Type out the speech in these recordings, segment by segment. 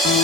Гетьте,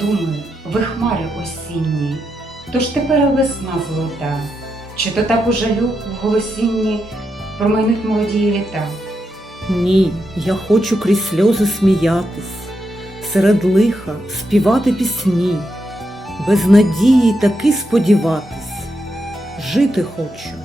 думаю, ви хмари осінні, то ж тепер весна золота, чи то так у жалю в голосінні промайнуть молоді літа. Ні, я хочу крізь сльози сміятись, серед лиха співати пісні, без надії таки сподіватись, жити хочу,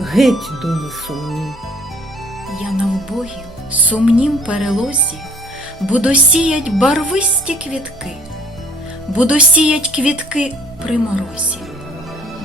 геть думи сумні. Я на вбогім сумнім перелозі буду сіять барвисті квітки, буду сіять квітки при морозі,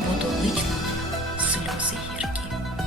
буду лить на сльози.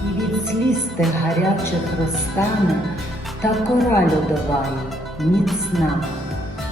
І від сліз тих гарячих розтане, та кора льодовая міцна.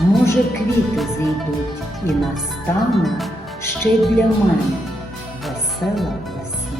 Може, квіти зійдуть і настане ще й для мене весела весна.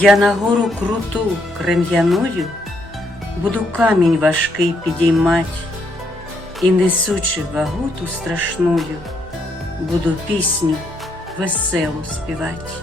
Я на гору круту крем'яною буду камінь важкий підіймать, і несучи вагу ту страшную, буду пісню веселу співать.